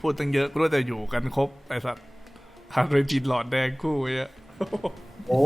พูดตั้งเยอะกูรู้แต่อยู่กันครบไอ้สัตว์ฮาร์ดเรจินหลอดแดงคู่ไอ้เหี้ยโอ้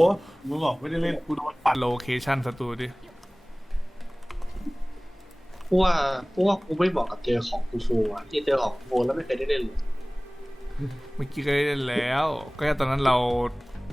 มึงบอกไม่ได้เล่นกูโดนปัดโลเคชั่นสตูดิเพราะว่าเพราะว่ากูไม่บอกกับเจอของกูฟูอะที่เจอของกูแล้วไม่เคยได้เล่นเลยเมื่อกี้ก็ได้เล่นแล้ว ก็แค่ตอนนั้นเรา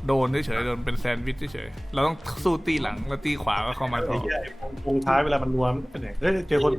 โดนเฉยๆโดนเป็นแซนด์วิชเฉยๆเราต้องสู้ตีหลังแล้วตีขวาก็เข้ามาต่ไอ้อเหี้ยไอ้วงวงท้ายเวลามันรวมเป็นไงเฮ้ยเจอคน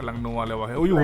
กำลังนัวเลยว่ะเฮ้ยโอ้ยโห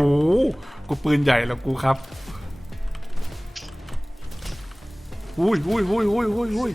กูปืนใหญ่แล้วกูครับอุ้ยอุ้ยอุ้ยอุ้ยอุ้ยอุ้ย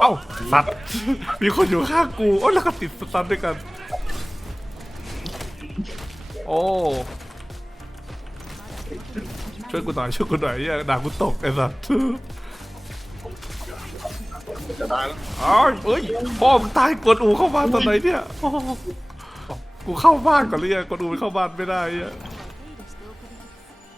เอ้าสัตว์มีคนอยู่ข้างกูโอ้ยแล้วก็ติดสตันด้วยกัน โอ้ช่วยกูหน่อยช่วยกูหน่อยอย่าด่ากูตกไอ้สัตว์จะได้แล้วอ้าวเอ้ยพ่อมึงตายกดอูเข้าบ้านตอนไหนเนี่ยโอ้โห กูเข้าบ้านก่อนเลยอะกดอูมันเข้าบ้านไม่ได้อะ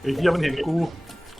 ไอ้เหี้ยมันเห็นกู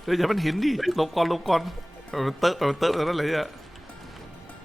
เฮ้ยอย่ามันเห็นดิหลบก่อนหลบก่อนไปมันเตอะไปมันเตอะไปนั่นเลยอะ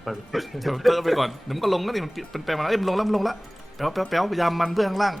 เปิดเดี๋ยวมันเตอะไปก่อนเดี๋ยวมันก็ลงแล้วนี่มันเป็นแปลงมาแล้วเอ้ยมันลงแล้วมันลงแล้วแป๊วแป๊วแป๊วพยายามมันเพื่อข้างล่าง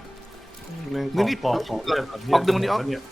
นี่นี่ปอกของเลือดออกดึงมันดิออกเนี่ย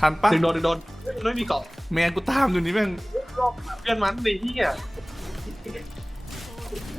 ทันปะดึงโดนดึงโดนไม่มีเกาะแมนกูตามอยู่นี่แม่งเพื่อนมันในที่อะ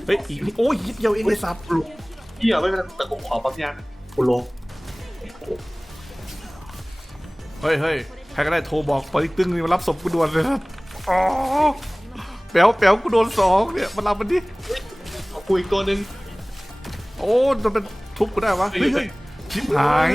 เฮ้ยอีกโอ้ยยิบเดียวเองเลยสัต ว์ที่อะไม่เป็นไรแต่ผมขอปั๊มยากูโลเฮ้ยเฮ้ยใครก็ได้โทรบอกปอติ๊กตึงนี่มารับศพกูด่วนเลยครับอ๋อแป๊วแป๊วกูโดนสองเนี่ยมารับมันดิเอาคุยอีกตัวหนึ่งโอ้มันเป็นทุบกูได้วะเฮ้ยเฮ้ยชิบหาย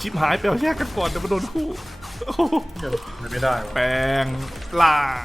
ชิบหายแปลว่าแยกกันก่อนเดี๋ยวมาโดนคู่โอ้โหเดี๋ยวไม่ได้วะแปลงล่าง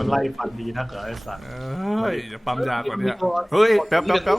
มันไล่ฟันดีนะเกิดไอ้สัตว์เอ้ยเดี๋ยวปั๊มยาก่อนเนี่ยเฮ้ยแป๊บแป๊บแป๊บ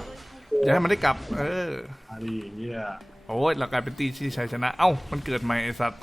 อย่าให้มันได้กลับ เอออาดีเหี้ยโอ้ยเรากลายเป็นตีที่ชัยชนะ เอ้า มันเกิดใหม่ไอ้สัตว์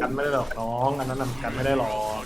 กันไม่ได้หรอกน้องอันนั้นน่ะกันไม่ได้หรอก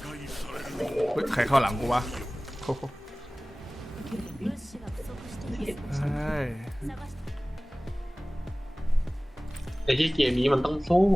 เฮ้ยใครเข้าหลังกูวะโอ้โห物資 แต่ที่เกมนี้มันต้องสู้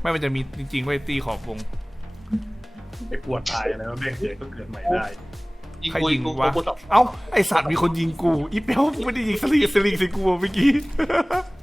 ไม่มันจะมีจริงๆไว้ตีขอบวงไปปวดตายอะไรมาเบ่งเกิดก็เกิดใหม่ได้ใครยิงกูวะเอ้าไอสัตว์มีคนยิงกู อีเป้วไม่ได้ยิงสลิงสลิงใส่กูเมื่อกี้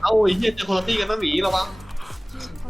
เอ้าไอ้เหี้ยจะคนตีกันนงหนีระวัง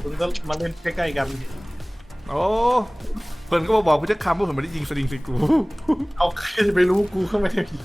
คุณก็มาเล่นใกล้ๆกัน โอ้เพิ่นก็มาบอกกูจะคำว่าเพิ่นไม่ได้ยิงสลิงใส่กู เอาใครจะไปรู้กูเข้ามาในนี้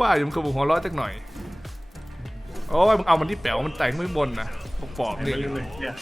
ว่าอยู่มันคือบุกหัวร้อจักหน่อย โอ้ยมึงเอามันที่แป๋วมันไต่ขึ้นไม่บนนะปกปอบไม่นี่รู้เลยเนี่ย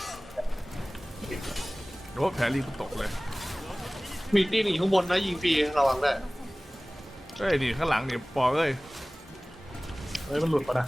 โอ้แผลรีกูตกเลย มีที่หนีข้างบนนะยิงฟรีระวังได้วยเอ้ยนี่ข้างหลังนี่ปอเอ้ยเฮ้ยมันหลุดปะนะ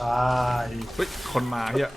ตายเฮ้ยคนมาเฮีย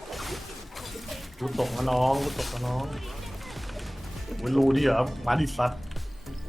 กูตกนะน้องกูตกนะน้องโอ้ยรู้ดิเหรอมาดิสัตว์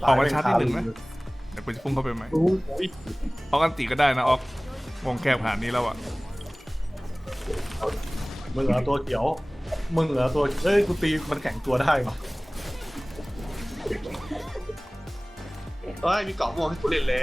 ออกมาชาร์จนิดหนึ่งไหม เดี๋ยวกูจะพุ่งเข้าไปใหม่รู้ยออกกันตีก็ได้นะออกวงแคบขนาดนี้แล้วอะมึงเหรอตัวเขียว มึงเหรอตัวเอ้ยกูตีมันแข็งตัวได้เหรอเฮ้ยมีเกาะม่วงให้กูเล่นเลย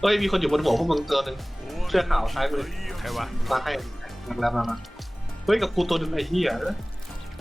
เฮ้ยมีคนอยู่บนหัวพวกมึงตัวหนึ่งเสื้อขาวซ้ายมือใครวะมาให้มาแล้วมามาเฮ้ยกับกูตัวหนึ่งไอ้เหี้ย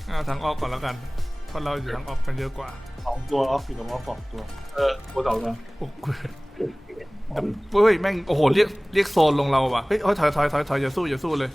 เอาทางออกก่อนแล้วกันเพ ราะเราอยู่ทางออกกันเยอะกว่าสองตัวออฟฟิศกับออฟสองตัว เออกูสองตัวโอ้กูเฮ้ยแม่งโอ้โหเรียกเรียกโซนลงเราว่ะเฮ้ยเฮ้ยถอยถอยถอยถอยอย่าสู้อย่าสู้เลย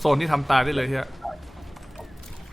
โซนที่ทำตายได้เลยเฮีย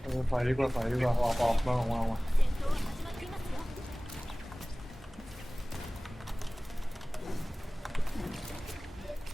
เออไฟดีกว่าไฟดีกว่าออกออกมาออกมาออกมา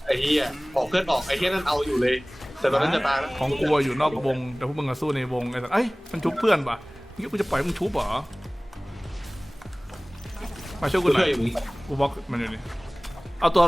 ไอ้เหี้ยออกเพื่อนออกไอ้เหี้ยนั่นเอาอยู่เลย แต่ตอนนั้นจะตายแล้วของกลัวอยู่นอกวงแต่พวกมึงอะสู้ในวงไอ้สัสเอ้ยมันชุบเพื่อนป่ะ นี่กูจะปล่อยให้มึงชุบเหรอ มาช่วยกูกูหน่ช่อวยยมึงกูบล็อกมันอยู่นี่เอาตัว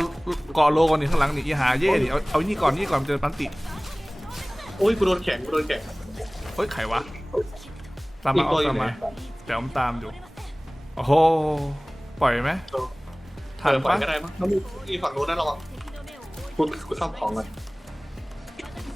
เกาะโลก่อนนี่ข้างหลังนี่อีหาเย่ดิเอาเอานี่ก่อนนี่ก่อนมันจะปันติโอ้ยกูโดนแข็งกูโดนแข็งเฮ้ยไขวะ ตามมาอีกเอาตัวอยู่ตามมาไหนแต่ผมตามอยู่ โอ้โห ปล่อยไหมทันเออปล่อปะยก็ได้มั้งแล้วมึงมีฝั่งนู้นนะระวังกูกูซ่อมของกัน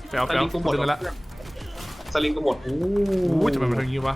ไปเอาสไปเอาลิงกูหมดดึงกันละสลิงกูหมดโอ้โอ้ยจะเป็นมันทางนี้วะ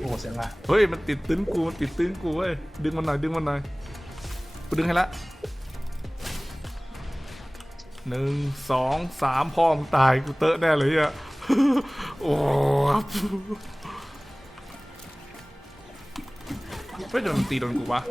โอ้โหเสียงอะไรเฮ้ยมันติดตึ้งกูมันติดตึ้งกูเว้ยดึงมันหน่อยดึงมันหน่อยกูดึงให้ละหนึ่งสองสามพ่อมึงตายกูเตอะแน่เลยอะโอ้ไม่โดนตีโดนกูวะโอ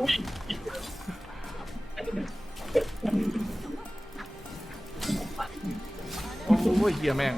้ยเฮียแม่ง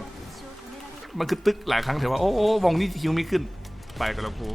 มันคือตึกหลายครั้งแต่ว่า โอ้โอ้วงนี้ฮิวไม่ขึ้น ไปกันแล้วกู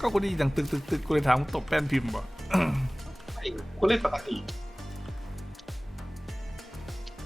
ก็กูได้ยินดังตึกตึกตึกกูเลยถามมึงตบแป้นพิมพ์บ่ไอ้กูเล่นปกติ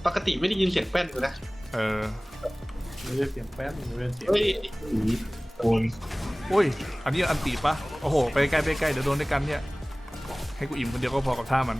ปกติไม่ได้ยินเสียงแป้นเลยนะ เออไม่ได้เสียงแป๊บไม่ได้เสียงเฮ้ยไอ้หนีโดนโอ้ย อันนี้อันตีปะโอ้โห ไปใกล้ไปใกล้เดี๋ยวโดนด้วยกันเนี่ย ให้กูอิ่มคนเดียวก็พอกับท่ามัน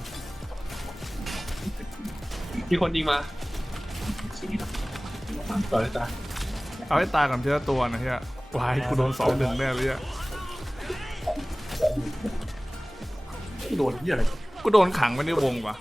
มีคนยิงมาต่อเลยจ้ะ เอาให้ตายก่อนทีละตัวนะเฮียวายกูโดนสองหนึ่งแน่เลยอะโดนที่อะไรกูโดนขังไว้ในวงว่ะ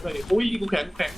เฮ้ยอุ้ยกูแข็งแข็ง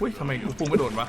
อุ้ยทำไมกูพุ่งไม่โดนวะ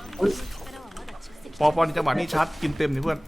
ปอปอนจังหวะนี้ชัดกินเต็มนี่เพื่อน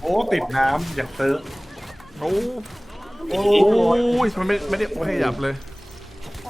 โอ้ติดน้ำอย่างเตอะโอ้โอ้โอ้ยมันไม่ไม่ได้ไม่ให้หยับเลย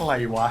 อะไรวะ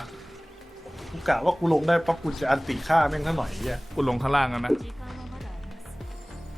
กูกะว่ากูลงได้ปั๊บกูจะอันติฆ่าแม่งเท่าหน่อยเนี่ยกูลงข้างล่างกันนะ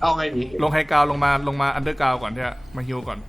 เอาไงดีลงไฮกาวลงมาลงมาอันเดอร์กาวก่อนเถอะมาฮิวก่อน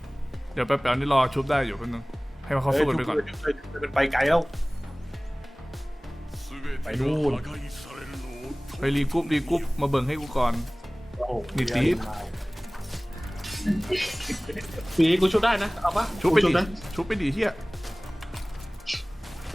เดี๋ยวแป๊บเดียวนี่รอชุบได้อยู่เพื่อนึงให้มัเขาสู้กันไปก่อน เฮ้ยทุนไปไกลแล้ว ไปนู่นไปรีกรุ๊ปรีกรุ๊ปมาเบิ่งให้กูก่อนนี่ตีฟ สีกูชุบได้นะ เอาปะชุบไปดินะชุบไปดิเฮีย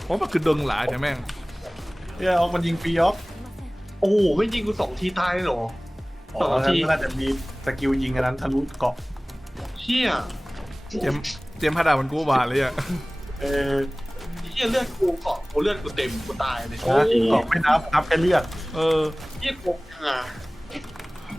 พราะมันคือเดิงหลายใช่ไหมงเฮียออกมันยิงฟรีออฟโอ้โหไม่ยิงกูสองทีตายเลยหรอสองทีแต่มีสกิลยิงอันนั้นทะลุเกาะ เชี่ยเจมเจมพัดดาวมันกู้บาทเลยอะเออเชี่ยเลือดกูเกาะกูเลือดกูเต็มกูตายเลยนะเกาะไม่นับนับแค่เลือดเออ เชี่ยกูหา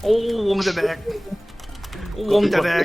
โอ้วงจะแดกวงจะแดก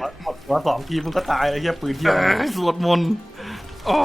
หมดสองทีมึงก็ตายเลยเฮียปืนเที่ยวสวดมนต์อ๋อ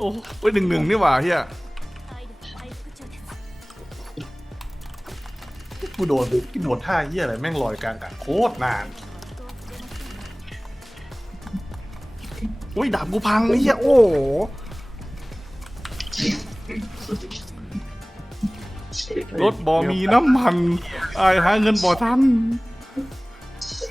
โอ้ยหนึ่งหนึ่งนี่หว่าเฮียกูโดนกินโดนท่าเฮียอะไรแม่งลอยกลางกันโคตรนานอุ้ยดาบกูพังเฮียโอ้โรถบอมีน้ำมันไอ้หาเงินบอทัน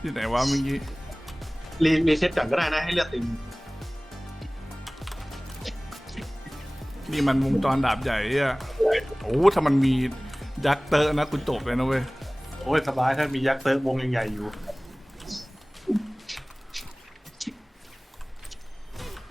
ที่ไหนวะเมื่อกี้ รีรีเซ็ตก่อนก็ได้นะให้เลือดติ่ง นี่มันวงจรดาบใหญ่อะโอ้ถ้ามันมียักษ์เตอร์นะกูจบเลยนะเว้ยโอ้ยสบายถ้ามียักษ์เติร์วงใหญ่ๆอยู่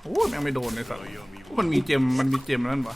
โอ้ยแม่งไม่โดนเลยสัตว์มันมีเจมมันมีเจมนั่นปะ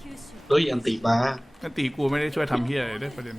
吸収เฮ้ยอันติมานั่นตีกูไม่ได้ช่วยทำเฮียอะไรด้วยประเด็น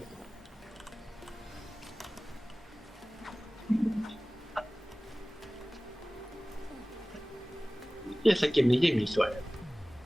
ที่สกินนี้ยิ่งมีสวย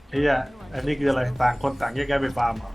เฮียอันนี้คืออะไรต่างคนต่างแยกย้ายไปฟาร์มเหรอ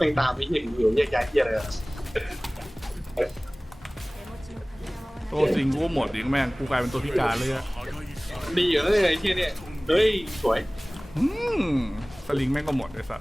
ต่าตามไม่ยิ่งอยู่แยกย้ายที่อะไรตัวซิงกูหมดดิแม่งกูกลายเป็นตัวพิการเลยอะดีอยู่แล้วเยไอ้เหี้ยเนี่ยเฮ้ยสวยอืมสลิงแม่งก็หมดเลยสัส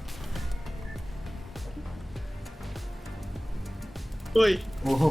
เฮ้ยโอ้โห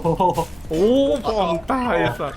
โอ้ฟองตายไอ้สัส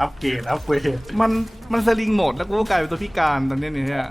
อัปเกรดอัปเกรดมันมันสลิงหมดแล้วกูก็กลายเป็นตัวพิการตอนเนี้ยเนี่ย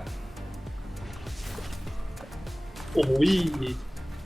โอ้ย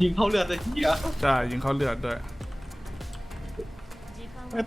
ยิงเข้าเลือดเลยที่อะใช่ยิงเข้าเลือดด้วย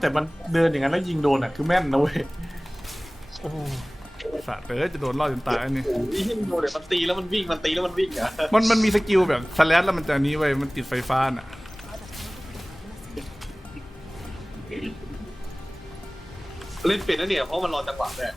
แต่มันเดินอย่างนั้นแล้วยิงโดนอะคือแม่นนะเว้ยโอ้สัตว์เอ้ยจะโดนล่อจนตายอันี่ โอ้ยที่มันโดนเยมันตีแล้วมันวิ่งมันตีแล้วมันวิ่งอะมันมันมีสกิลแบบสแลชแล้วมันจะนี้ไว้ยมันติดไฟฟ้าน่ะ เล่นเป็นนะเนี่ยเพราะมันรอจังหวะเลย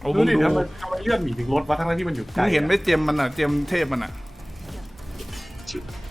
โอ้ดูมึงดิดูทำไมทำไมเลื่อนหมีถึงรถวะทั้งๆที่มันอยู่ไกลมึงเห็นไหมเจมมันอะเจมเทพมันอะ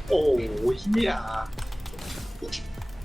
โอ้ยเชี่ย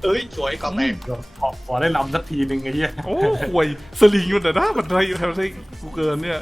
เอ้ยสวยก่อนแตกเดี๋ยวขอขอได้ลำสักทีหนึ่งไอ้เหี้ยโอ้ห่วยสลิงมันแต่หน้ามันไทยแถวไทยกูเกินเนี่ย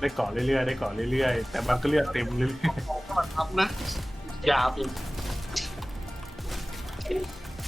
ได้เกาะเรื่อยๆได้เกาะเรื่อยๆแต่มันก็เลือดเต็มเรื่อยถ้ามันทับนะยาวอีก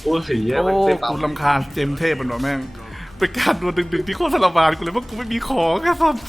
โอ้ยเสียโอ้มันเต็มปั๊มกูลำคาญเจมเทพมันวะแม่ง เป็นการดวลดึงๆที่โคตรทรมานกูเลยว่ากูไม่มีของแค่สัตว์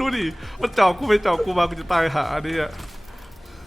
ดูดิ มันเจาะกูไปเจาะกูมากูจะตายหาเนี่ย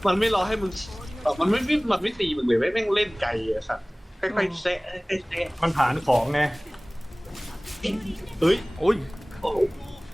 มันไม่รอให้มึงเอ่อมันไม่ไม่มันไม่ตีมึงเลยไม่แม่งเล่นไกลอะสัตว์ค่อยๆแซะค่อยๆแซะมันผ่านของไงเฮ้ยโอ้ย โอ้โห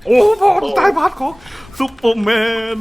โอ้พอตายพาร์ทของซุปเปอร์แมน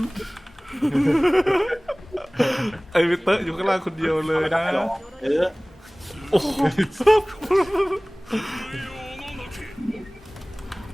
ไอเวเตอร์อยู่ข้างล่างคนเดียวเลยนะ เออโอ้โห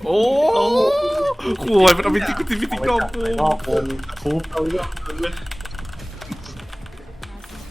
โอ้ขวยมันเอาไปจิกกูติมิติกล้องกูรอบวงทุบเอาเรื่องเอาเรื่อง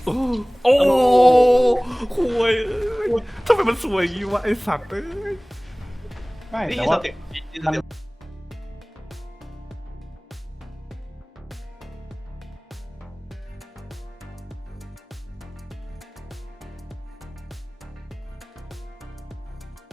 โอ้โอ้ขวยทำไมมันสวยอย่างงี้วะไอสัตว์เอ้ยไม่แต่ว่า